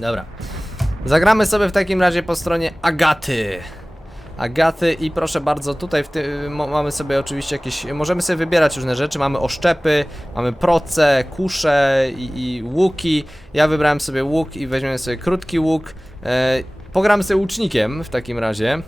Dobra. Zagramy sobie w takim razie po stronie Agaty. Agaty i proszę bardzo, tutaj tym mamy sobie oczywiście jakieś, możemy sobie wybierać różne rzeczy, mamy oszczepy, mamy proce, kusze i, i łuki. Ja wybrałem sobie łuk i weźmiemy sobie krótki łuk. E, pogramy sobie łucznikiem w takim razie.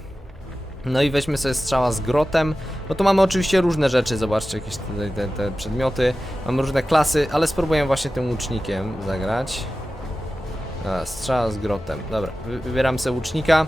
No i weźmy sobie strzała z grotem. No tu mamy oczywiście różne rzeczy, zobaczcie jakieś tutaj te, te przedmioty. Mamy różne klasy, ale spróbuję właśnie tym łucznikiem zagrać. A, strzała z grotem. Dobra, wy- wybieram sobie łucznika.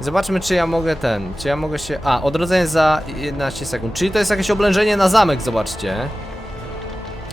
Zobaczmy, czy ja mogę ten. Czy ja mogę się. A, odrodzenie za 11 sekund. Czyli to jest jakieś oblężenie na zamek, zobaczcie.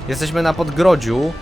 Jesteśmy na podgrodziu.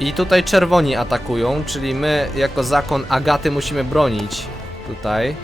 I tutaj czerwoni atakują, czyli my jako zakon Agaty musimy bronić. Tutaj.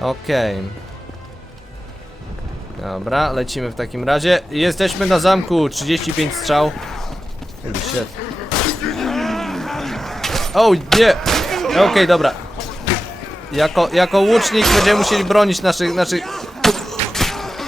Okej. Dobra, lecimy w takim razie. Jesteśmy na zamku. 35 strzał. Holy shit. O, nie! Okej, dobra. Jako, jako łucznik będziemy musieli bronić naszych, naszych...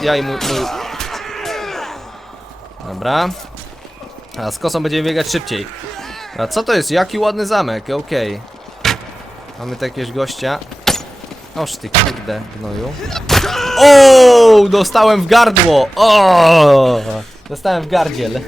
Ja i mój, mój... Dobra. A z kosą będziemy biegać szybciej. A co to jest? Jaki ładny zamek, okej. Mamy tu jakiegoś gościa. Oż ty kurde, gnoju. O, dostałem w gardło! O, dostałem w gardziel.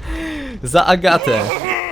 Za Agatę.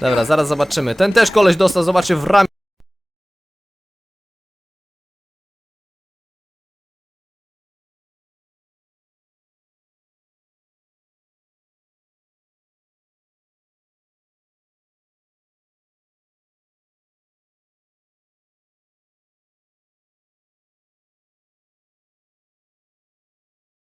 Dobra, zaraz zobaczymy. Ten też koleś dostał, zobaczy w ramię.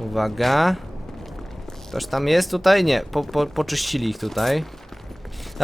Uwaga. Ktoś tam jest tutaj? Nie, po, po, poczyścili ich tutaj.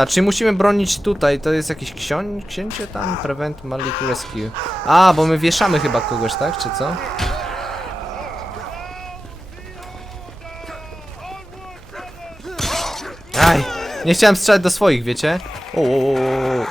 Czyli musimy bronić tutaj, to jest jakiś ksiąń, księcie tam? Prevent Malik Rescue. A, bo my wieszamy chyba kogoś, tak? Czy co? Aj, nie chciałem strzelać do swoich, wiecie? O, o, o, o.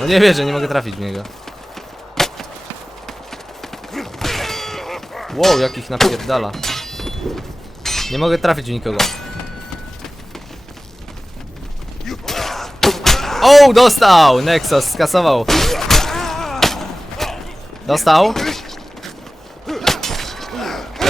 No nie wierzę, nie mogę trafić w niego. Wow, jakich napierdala. Nie mogę trafić w nikogo. O, dostał! Nexus skasował. Dostał.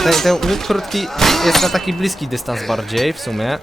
Ten, ten łuk krótki jest na taki bliski dystans bardziej, w sumie.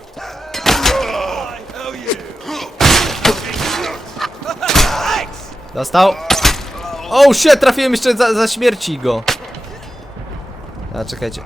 Dostał. O, shit, trafiłem jeszcze za, za śmierci go. A, czekajcie.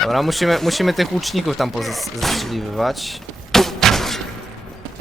Dobra, musimy, musimy tych łuczników tam pozestrzeliwywać.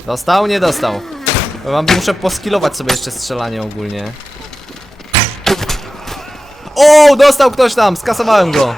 Dostał? Nie dostał. Mam, muszę poskilować sobie jeszcze strzelanie ogólnie. O, dostał ktoś tam! Skasowałem go!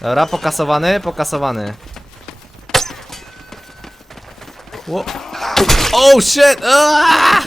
Dobra, pokasowany, pokasowany. Ło Oh shit! Aaaa!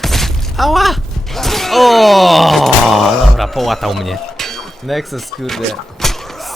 Ała! O, dobra, połatał mnie. Nexus, kurde.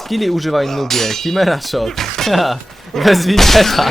Skilli używaj nubie. Chimera shot. Bez wideta.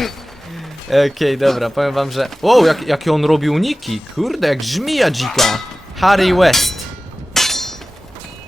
Okej, dobra, powiem wam, że... Wow, jak, jakie on robił niki. Kurde, jak żmija dzika. Harry West.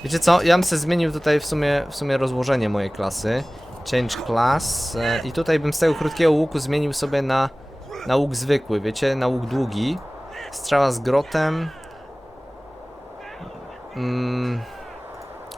Wiecie co? Ja bym sobie zmienił tutaj w sumie, w sumie rozłożenie mojej klasy. Change class. E, I tutaj bym z tego krótkiego łuku zmienił sobie na, na łuk zwykły, wiecie? Na łuk długi. Strzała z grotem. Mm,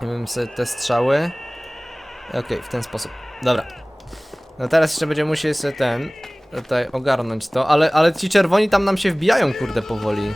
ja bym sobie te strzały. Okej, w ten sposób. Dobra. No teraz jeszcze będziemy musieli sobie ten. Tutaj ogarnąć to, ale, ale ci czerwoni tam nam się wbijają, kurde, powoli.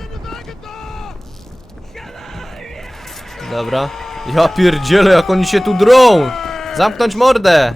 Dobra. Ja pierdzielę, jak oni się tu drą! Zamknąć mordę!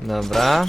Dobra.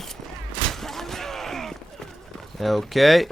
Okej.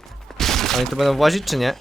Oni tu będą włazić, czy nie?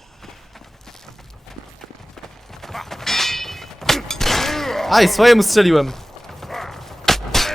Aj, swojemu strzeliłem.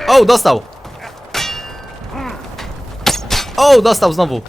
O, dostał. O, dostał znowu.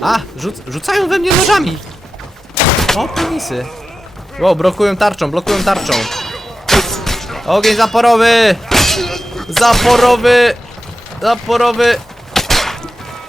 A, rzuc rzucają we mnie nożami. O, penisy. O, blokują tarczą, blokują tarczą. Ogień zaporowy. Zaporowy. Zaporowy.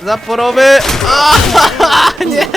Zaporowy! A, nie!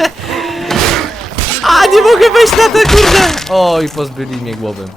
A, nie mogę wejść na tę kurde! Oj, pozbyli mnie głowy.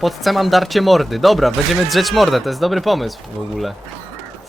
Podce mam darcie mordy. Dobra, będziemy drzeć mordę, to jest dobry pomysł w ogóle.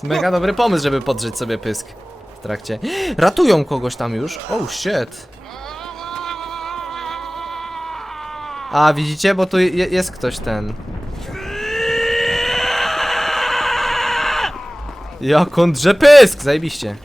Mega dobry pomysł, żeby podrzeć sobie pysk w trakcie. Ratują kogoś tam już. Oh shit. A, widzicie, bo tu jest ktoś ten. Jak on drze pysk! Zajebiście.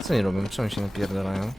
Co nie robią? Czemu się napierdalają?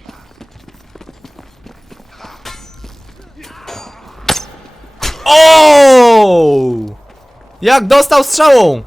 O! Jak dostał strzałą!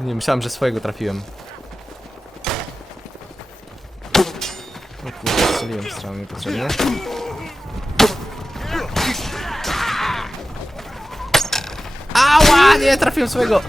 Nie myślałem, że swojego trafiłem. O kurde, strzeliłem strzałą niepotrzebnie. Nie, trafiłem swojego!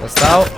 Dostał.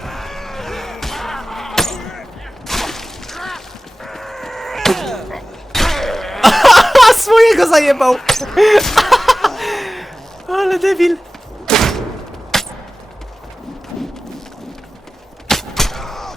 Swojego zajebał! Ale debil!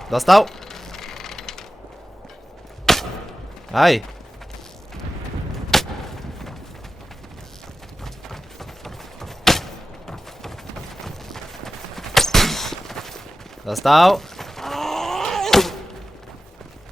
Dostał? Aj! Dostał.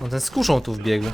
On ten z kuszą tu wbiegł.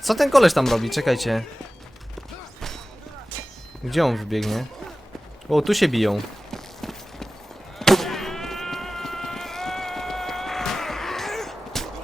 Co ten koleś tam robi? Czekajcie. Gdzie on wybiegnie? O, tu się biją.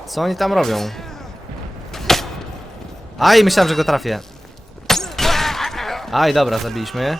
Co oni tam robią? Aj, myślałem, że go trafię. Aj, dobra, zabiliśmy.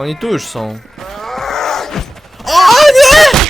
Oni tu już są. O nie!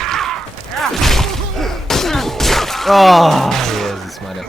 O Jezus Maria.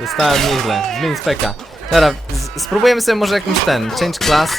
Dostałem nieźle. Zmień speka. Dobra, spróbujemy sobie może jakimś ten. Change class.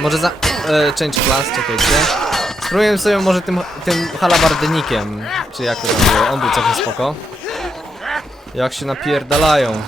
Może za... E, change class, czekajcie. Spróbujemy sobie może tym, tym halabardynikiem. Czy jak to tam było? On był całkiem spoko. Jak się napierdalają.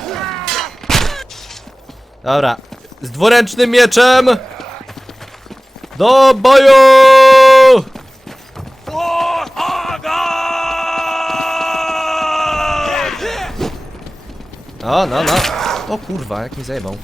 Dobra. Z dwuręcznym mieczem! Do boju! O, no, no. O kurwa, jak mi zajebał.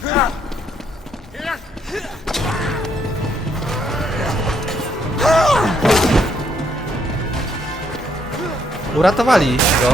Uratowali go.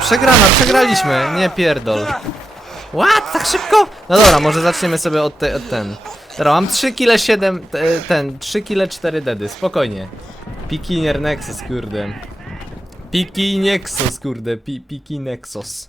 Przegrana, przegraliśmy. Nie pierdol. What? Tak szybko? No dobra, może zaczniemy sobie od, te, od ten. Dobra, mam 3 kile 7, te, ten, 3 kile 4 dedy, spokojnie. Pikinier Nexus, kurde. Piki Nexus, kurde, Pi, Piki Nexus.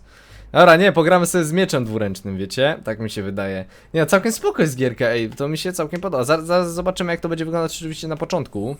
Dobra, nie, pogramy sobie z mieczem dwuręcznym, wiecie? Tak mi się wydaje. Nie, całkiem spoko jest gierka, ej, to mi się całkiem podoba. Zaraz, zaraz zobaczymy, jak to będzie wyglądać oczywiście na początku.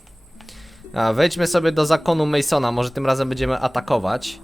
A, wejdźmy sobie do zakonu Masona, może tym razem będziemy atakować.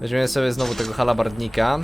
Weźmiemy sobie znowu tego halabardnika.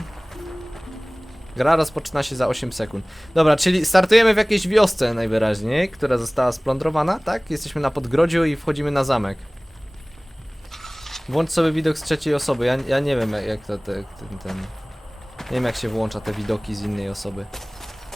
Gra rozpoczyna się za 8 sekund. Dobra, czyli startujemy w jakiejś wiosce najwyraźniej, która została splądrowana, tak? Jesteśmy na podgrodziu i wchodzimy na zamek. Włącz sobie widok z trzeciej osoby. Ja, ja nie wiem jak- to te, ten, ten. Nie wiem jak się włącza te widoki z innej osoby.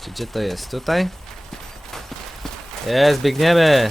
Czy gdzie to jest? Tutaj? Jest, biegniemy!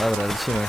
Dobra, lecimy.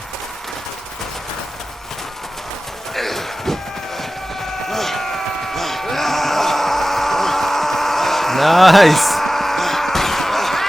Nice!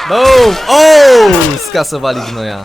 Boom! O! Skasowali gnoja.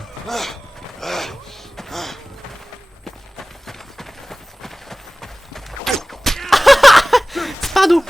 Spadł!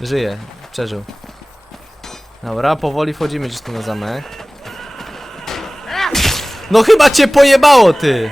Żyje, przeżył. Dobra, powoli wchodzimy gdzieś tu na zamek. No chyba cię pojebało, ty!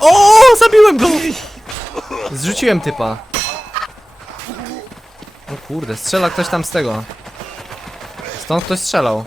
O, zabiłem go! Zrzuciłem typa. O kurde, strzela ktoś tam z tego. Stąd ktoś strzelał.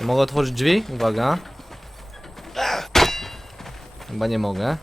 Mogę otworzyć drzwi? Uwaga. Chyba nie mogę.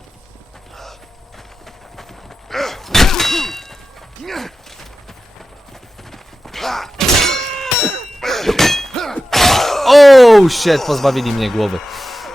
Oh shit, pozbawili mnie głowy.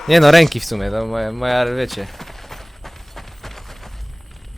Nie no, ręki w sumie, to moja, moja wiecie.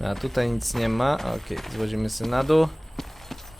A tutaj nic nie ma. Okej, złożymy sobie na dół.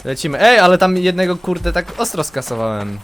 Lecimy. Ej, ale tam jednego kurde tak ostro skasowałem.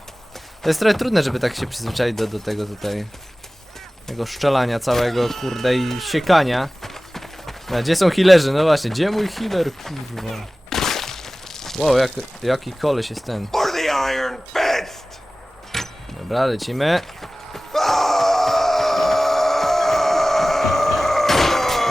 To jest trochę trudne, żeby tak się przyzwyczaić do, do tego tutaj. Tego szczelania całego, kurde, i siekania. A gdzie są healerzy? No właśnie, gdzie mój healer, kurwa? Wow, jak, jaki koleś jest ten. Dobra, lecimy.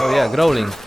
O yeah, growling.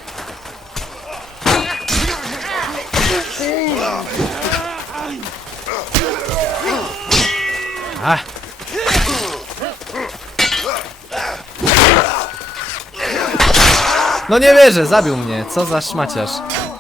No nie wierzę, zabił mnie. Co za szmaciarz.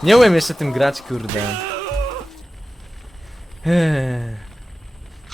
Nie umiem jeszcze tym grać, kurde.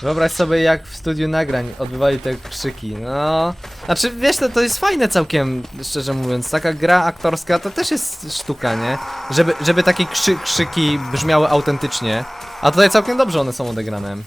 Wyobraź sobie jak w studiu nagrań odbywali te krzyki, no... Znaczy, wiesz, to, to jest fajne całkiem, szczerze mówiąc, taka gra aktorska to też jest sztuka, nie? Żeby, żeby takie krzy, krzyki brzmiały autentycznie. A tutaj całkiem dobrze one są odegrane.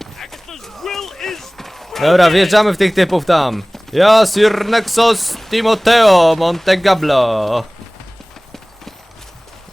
Dobra, wjeżdżamy w tych typów tam. Ja, Sir Nexus Timoteo Montegablo.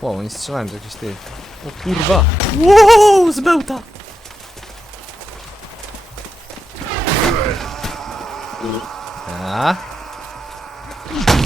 Wow, nie strzelałem z jakichś tych. O kurwa. Wow, z bełta. A?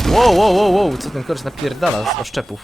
Wow, wow, wow, wow, co ten koleś napierdala z oszczepów?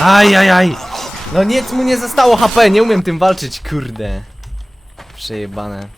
Aj, aj, aj. No nic mu nie zostało HP, nie umiem tym walczyć, kurde. Przejebane.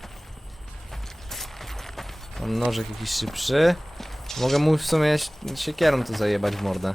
Mam nożek jakiś szybszy. Mogę mu w sumie si- siekierą tu zajebać w mordę.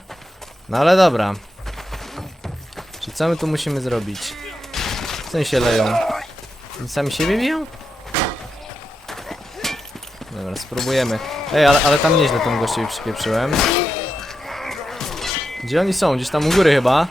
No ale dobra. Czyli co my tu musimy zrobić? W sensie leją. Oni sami siebie biją? Dobra, spróbujemy. Ej, ale, ale tam nieźle temu gościowi przypieprzyłem. Gdzie oni są? Gdzieś tam u góry chyba.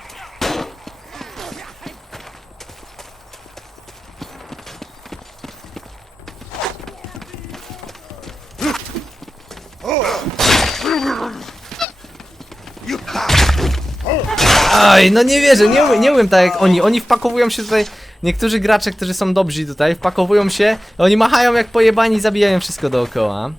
Aj, no nie wierzę, nie, umiem- nie umiem tak jak oni. Oni wpakowują się tutaj. Niektórzy gracze, którzy są dobrzy tutaj, wpakowują się, oni machają jak pojebani i zabijają wszystko dookoła.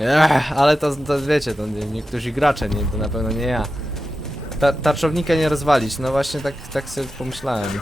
Ech, ale to, to wiecie, to nie- niektórzy gracze, nie, to na pewno nie ja. Ta, tarczownika nie rozwalić, no właśnie tak, tak sobie pomyślałem.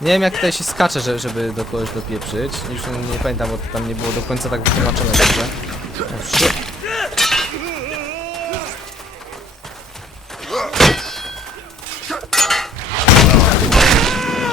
Nie wiem jak tutaj się skacze, że, żeby do kogoś dopieprzyć. Już nie, pamiętam, bo tam nie było do końca tak wytłumaczone dobrze.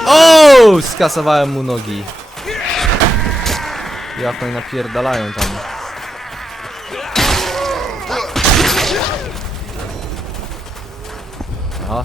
O. O! Skasowałem mu nogi. Jak oni napierdalają tam. O.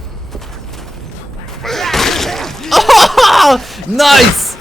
Oh, nice!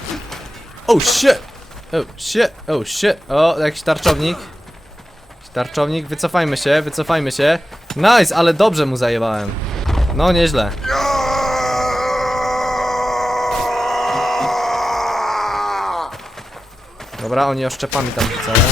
Oh shit! Oh shit! Oh shit! O, jakiś tarczownik. Tarczownik, wycofajmy się, wycofajmy się. Nice, ale dobrze mu zajebałem. No, nieźle. Dobra, oni oszczepami tam rzucają.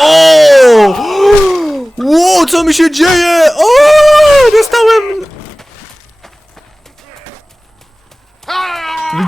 O! Ło, co mi się dzieje? O! Dostałem!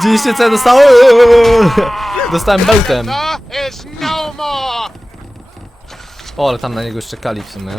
Widzieliście co ja dostałem? Dostałem bełtem. O, ale tam na niego jeszcze czekali w sumie.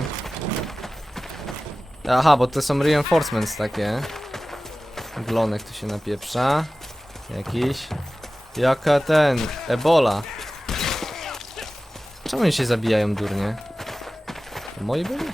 Aha, bo to są reinforcements takie. Glonek tu się napieprza. Jakiś. Jaka ten? Ebola. Czemu oni się zabijają durnie? To moi byli?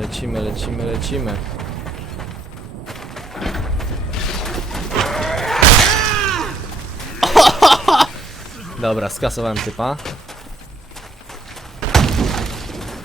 Lecimy, lecimy, lecimy. Dobra, skasowałem typa.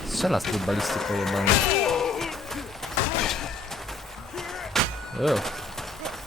Strzela z futbalisty pojebany.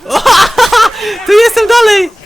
O. Tu jestem dalej!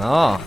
No.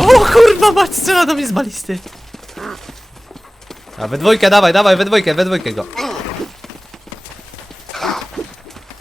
O kurwa mać, strzela do mnie z balisty. A we dwójkę, dawaj, dawaj, we dwójkę, we dwójkę go.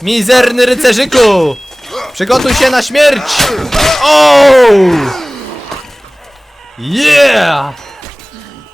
Mizerny rycerzyku! Przygotuj się na śmierć! O! Yeah!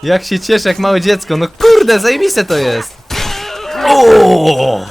Jak się cieszę, jak małe dziecko. No kurde, zajebiste to jest. O!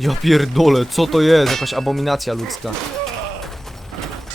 Ja pierdolę, co to jest? Jakaś abominacja ludzka.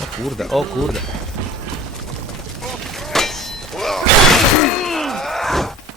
O kurde, o kurde.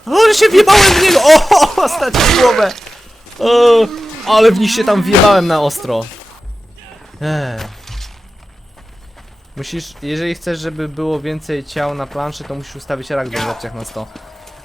O, że się wjebałem w niego! O, stać głowę! O, ale w nich się tam wjebałem na ostro. Ech. Musisz, jeżeli chcesz, żeby było więcej ciał na planszy, to musisz ustawić ragdoll w opcjach na 100.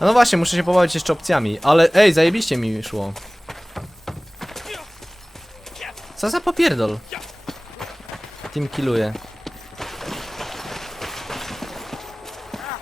A no właśnie, muszę się pobawić jeszcze opcjami, ale ej, zajebiście mi szło. Co za popierdol? Team killuje.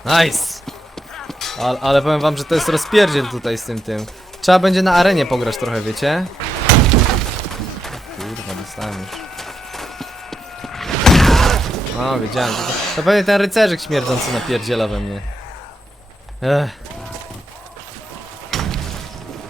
Nice! Ale, ale powiem wam, że to jest rozpierdziel tutaj z tym tym. Trzeba będzie na arenie pograć trochę, wiecie? Kurwa, dostałem już. No, wiedziałem. To, to pewnie ten rycerzyk śmierdzący napierdziela we mnie. Ech.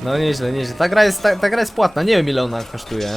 No nieźle, nieźle. Ta gra jest, ta, ta gra jest płatna, nie wiem ile ona kosztuje.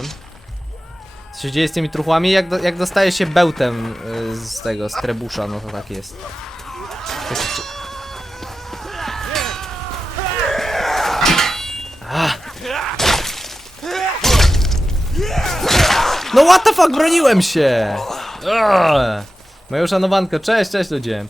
Co się dzieje z tymi truchłami? Jak, do, jak dostaje się bełtem y, z tego, z trebusza, no to tak jest. No what the fuck, broniłem się! Ugh. Moja uszanowanko, cześć, cześć ludzie.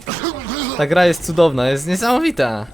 Ta gra jest cudowna, jest niesamowita.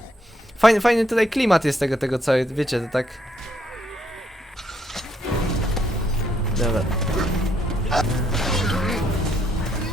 Fajny, fajny tutaj klimat jest tego, tego całego, wiecie, to tak... Dobra.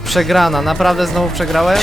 Przegrana, naprawdę znowu przegrałem?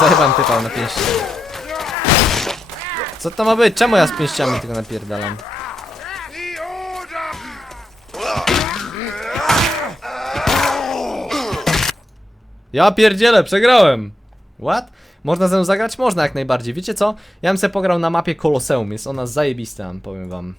Zajebam typa na pięści. Co to ma być? Czemu ja z pięściami tylko napierdalam? The order! Ja pierdzielę, przegrałem! What? Można ze mną zagrać? Można jak najbardziej. Wiecie co? Ja bym sobie pograł na mapie Koloseum, jest ona zajebista, powiem wam.